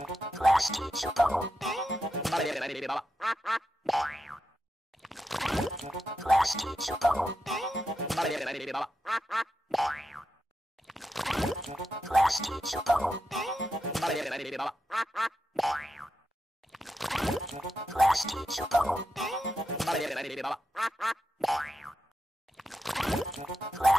Plastichopo. Plastichopo. Plastichopo. Plastichopo. Plastichopo.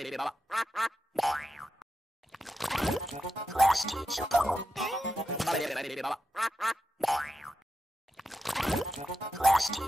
Plastichopo. Rusty Chapone. Rusty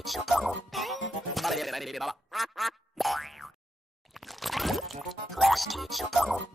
Chapone. Rusty Chapone.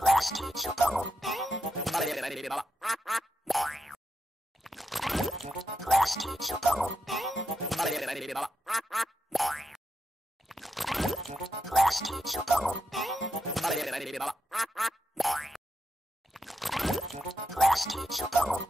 Rusty Chapone. Rusty Chapone. last teacher poem. Last teacher poem. Last teacher poem.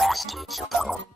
Last teacher poem.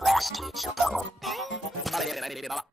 Last teacher poem.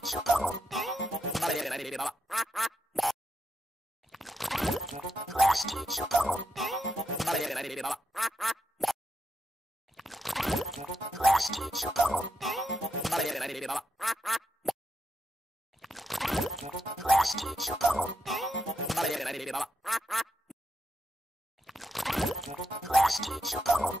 Class teacher go.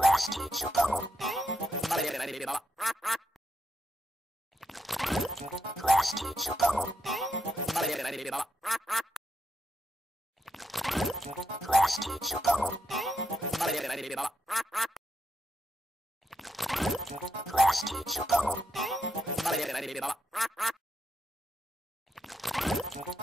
plastic, you poo. Plastic, you poo. Plastic, you poo. Plastic, you poo.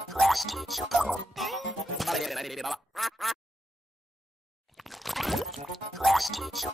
Plastic, you poo. Class teacher